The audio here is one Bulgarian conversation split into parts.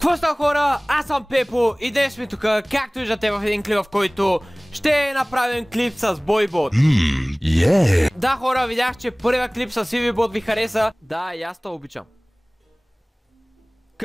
Какво става хора? Аз съм Пепо и днес сме тук, както виждате в един клип, в който ще направим клип с Бойбот. Yeah. Да хора, видях, че първият клип с Ивибот ви хареса. Да, и аз те обичам. К...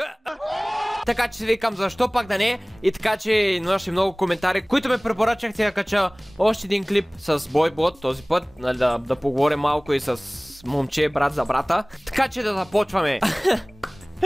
Така че си викам защо пак да не и така че имаше много коментари, които ме препоръчахте да кача още един клип с Бойбот този път, нали, да, да поговорим малко и с момче, брат за брата. Така че да започваме.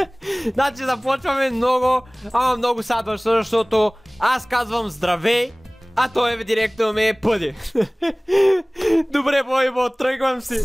значи започваме много, ама много садващо, защото аз казвам здравей, а той е директно ме пъди. Добре, Бойбот, тръгвам си.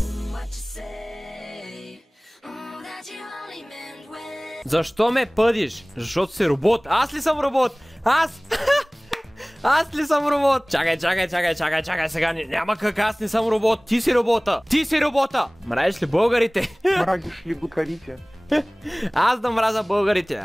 Защо ме пъдиш? Защото си робот. Аз ли съм робот? Аз! Аз ли съм робот? Чакай, чакай, чакай, чакай, чакай, сега ня- няма как аз не съм робот. Ти си робота. Ти си робота. Мразиш ли българите? Мразиш ли букарите? аз да мразя българите.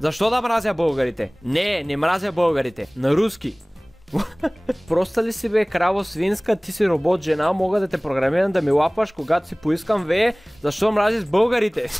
Защо да мразя българите? Не, не мразя българите. На руски. Просто ли си бе краво свинска, ти си робот жена, мога да те програмирам да ми лапаш, когато си поискам вее, защо мразиш българите?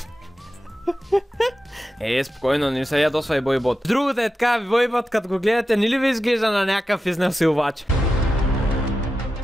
Е, спокойно, не се ядосвай бойбот. Другото е така, бойбот, като го гледате, не ли ви изглежда на някакъв изнасилвач?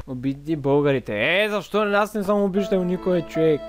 Обиди българите. Е, защо аз не съм обиждал никой човек.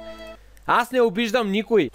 Аз не обиждам никой.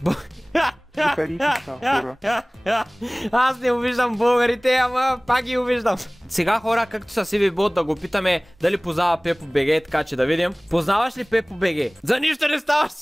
Аз не обиждам българите, ама пак ги обиждам. Сега хора, както са си бот, да го питаме дали познава Пепо БГ, така че да видим. Познаваш ли Пепо БГ? За нищо не ставаш!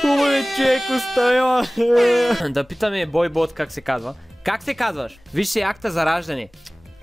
Хубави човек, оставя. да питаме Бойбот как се казва. Как се казваш? Виж си акта за раждане.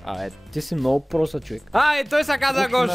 А, е, ти си много проста човек. А, е, той се казва Гош.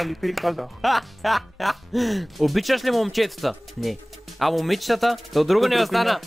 Обичаш ли момчетата? Не. А момичетата? То друго не остана.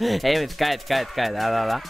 Еми, така е, така е, така е, да, да, да.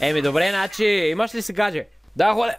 Еми, добре, значи, имаш ли си гадже? Да, холе.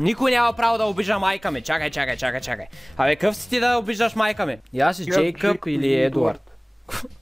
Никой няма право да обижда майка ми. Чакай, чакай, чакай, чакай. Абе, къв си ти да обиждаш майка ми? И аз си Джейкъб или Едуард?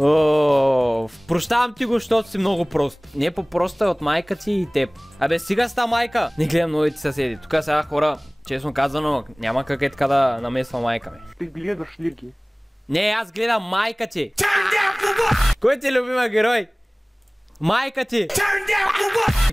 О, прощавам ти го, защото си много прост. Не по-проста от майка ти и теб. Абе, стига с та майка! Не гледам новите съседи. Тук сега хора, честно казано, няма как е така да намесва майка ми. Ти гледаш ли ги? Не, аз гледам майка ти. Кой ти е любима герой? Майка ти!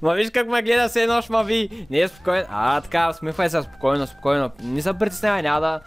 Ма виж как ме гледа се едно ма ви. Не е спокойно. А, така, смихвай се спокойно, спокойно. Не се притеснявай, няма да...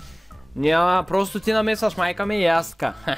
Няма, просто ти намесваш майка ми и аз така.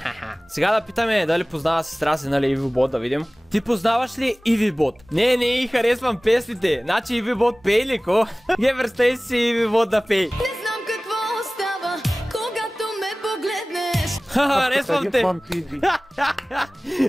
Сега да питаме дали познава сестра си, нали, Иви Бот, да видим. Ти познаваш ли Иви Бот? Не, не, и харесвам песните. Значи Иви Бот пей ли, ко? Ге, представи си Иви Бот да пей. Не знам какво става, когато ме погледнеш. Харесвам те.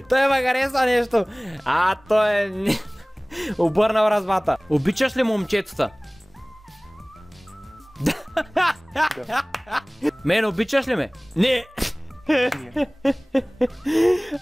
Той ме харесва нещо. А, той е... не- Обърнал размата. Обичаш ли момчетата? Мен обичаш ли ме? Не.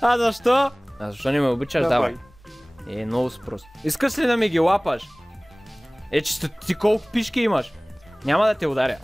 А защо? А защо не ме обичаш? Давай. Е, много си прост. Искаш ли да ми ги лапаш? Е, че ти- колко пишки имаш? Няма да те ударя.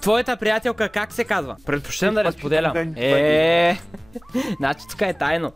Твоята приятелка как се казва? Предпочитам да не споделям. да Е, значи тук е тайно.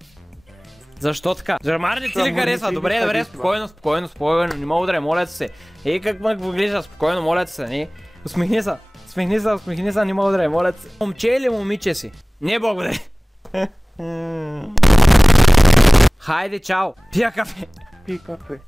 Защо така? Жармар не ти ли харесва? Добре, добре, спокойно, спокойно, спокойно, не мога ударя, моля се. Ей, как ме го гледаш, спокойно, моля се, не? Усмихни се, усмихни се, усмихни се, не мога ударя, моля се. Момче или момиче си? Не, благодаря. Хайде, чао. Пия кафе. Пи кафе.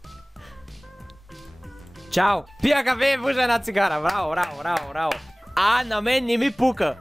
Чао! Пия кафе и пуша една цигара. Браво, браво, браво, браво. А, на мен не ми пука.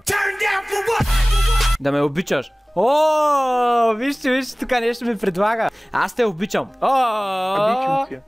Да ме обичаш. О, вижте, вижте, тук нещо ми предлага. Аз те обичам. О, Обичам те.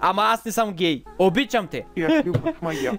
Ама аз не съм гей. Обичам те. И аз любов моя.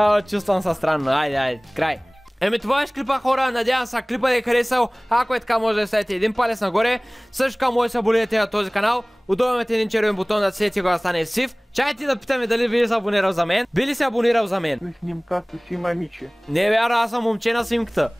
О, чувствам се странно. Айде, айде, край. Еми това е клипа хора, надявам се клипа да е харесал. Ако е така може да ставите един палец нагоре. Също така може да се абонирате на този канал. Удобен един червен бутон да цвети го да стане сив. Чайте да питаме дали ви се абонирал за мен. Би ли се абонирал за мен? На снимката си момиче. Не вярно, аз съм момче на снимката.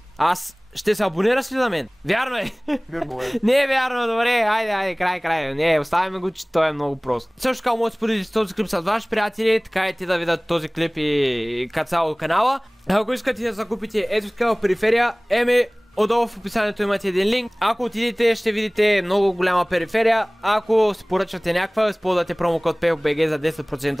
Аз ще се абонираш ли за мен? Вярно е. Верно е. Не е вярно, добре, айде, айде, край, край. Не, оставяме го, че той е много прост. Също така може да споделите този клип с ваши приятели, така и те да видят този клип и, цяло канала. Ако искате да закупите ето такава периферия, еми, Отдолу в описанието имате един линк. Ако отидете, ще видите много голяма периферия. Ако си поръчвате някаква, използвате промокод PEOBG за 10%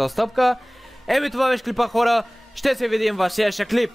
отстъпка. Еми това беше клипа хора. Ще се видим в следващия клип.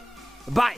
Бай!